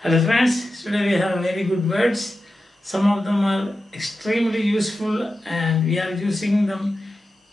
Hello friends, today we have very good words. Some of them are extremely useful and we are using them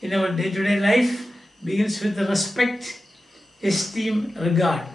in our day-to-day life. Begins with respect, esteem, regard.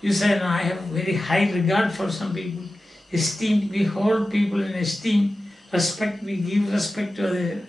You say, I have very high regard for some people. Esteem, we hold people in esteem. Respect, we give respect to the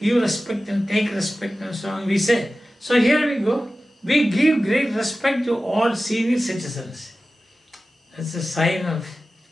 give respect and take respect and so on. We say. So here we go. We give great respect to all senior citizens. That's a sign of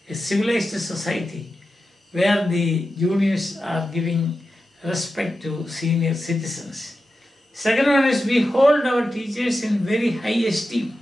a civilized society where the juniors are giving respect to senior citizens. Second one is we hold our teachers in very high esteem.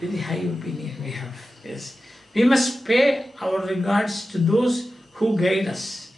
Very high opinion we have. Yes. We must pay our regards to those who guide us.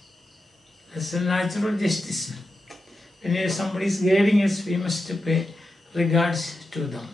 That's a natural justice. When somebody is guiding us, we must pay regards to them.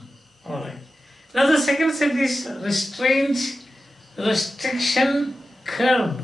Alright. Now the second set is restraint, restriction, curb.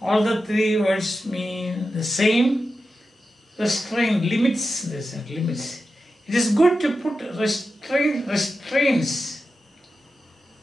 All the three words mean the same. Restraint, limits, this are limits. It is good to put restraint, restraints.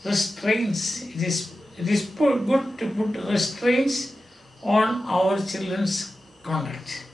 Restraints. It is it is put, good to put restraints on our children's conduct.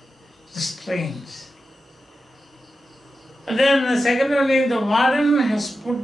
Restraints. Then the second one is the warden has put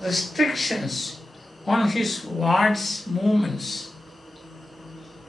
restrictions on his ward's movements.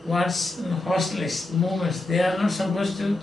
Wards hostels movements. They are not supposed to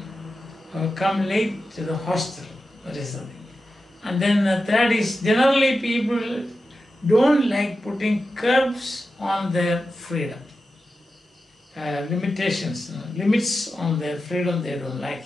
uh, come late to the hostel. Is something. And then the third is generally people don't like putting curbs on their freedom. Uh, limitations, uh, limits on their freedom they don't like.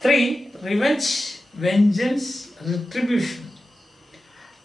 Three, revenge, vengeance, retribution.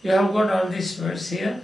You have got all these words here.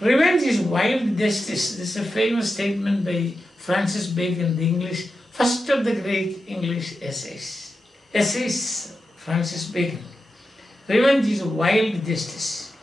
Revenge is wild justice. This is a famous statement by Francis Bacon, the English, first of the great English essays. Essays, Francis Bacon. Revenge is wild justice.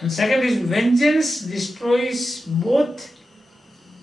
And second is vengeance destroys both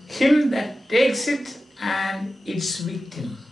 him that takes it and its victim.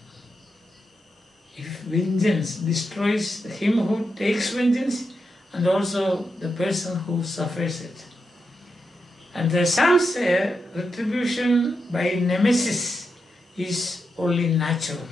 If vengeance destroys him who takes vengeance and also the person who suffers it. And the some say retribution by nemesis is only natural.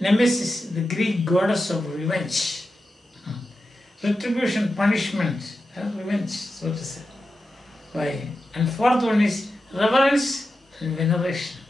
Nemesis, the Greek goddess of revenge. Retribution, punishment, revenge, so to say. Why? And fourth one is reverence and veneration.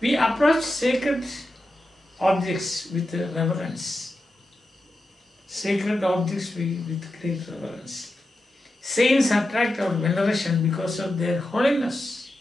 We approach sacred objects with reverence. Sacred objects with great reverence. Saints attract our veneration because of their holiness.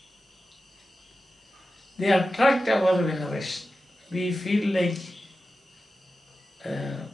They attract our veneration. We feel like uh,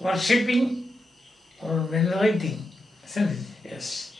worshipping or venerating, isn't it? Yes.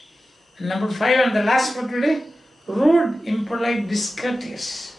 And number five and the last for today, rude, impolite, discourteous.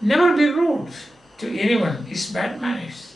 Never be rude to anyone. It's bad manners.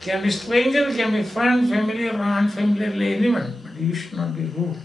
Can be stranger, can be friend, familiar or unfamiliar, anyone, but you should not be rude.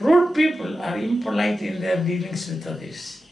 Rude people are impolite in their dealings with others.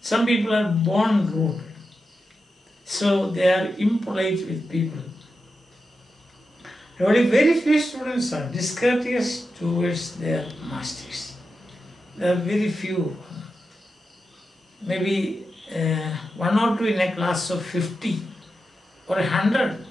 Some people are born rude, so they are impolite with people. Only very few students are discourteous towards their masters. There are very few, maybe uh, one or two in a class of 50 or 100.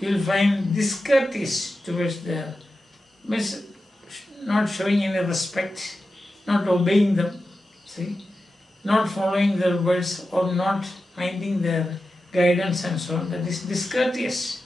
You will find discourteous towards their, means not showing any respect, not obeying them, see, not following their words or not minding their guidance and so on. That is discourteous.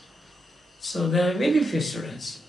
So there are very few students.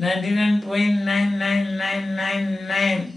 99.99999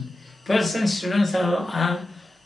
percent students are, are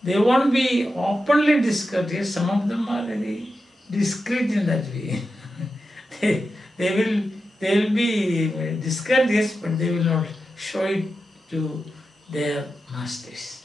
they won't be openly discourteous. Some of them are very discreet in that way. they, they will they will be discourteous, but they will not show it to their masters.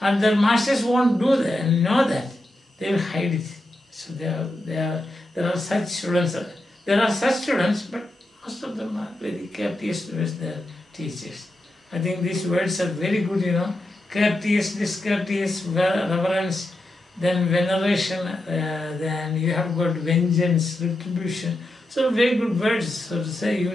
And their masters won't do that and know that. They will hide it. So there are, there are, there are such students. There are such students, but most of them are very courteous towards their teachers. I think these words are very good, you know. Courteous, discourteous, reverence, then veneration, uh, then you have got vengeance, retribution. So very good words, so to say, you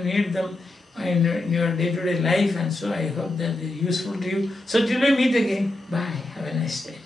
need them in, in your day-to-day life and so I hope that is useful to you. So till we meet again, bye. Have a nice day.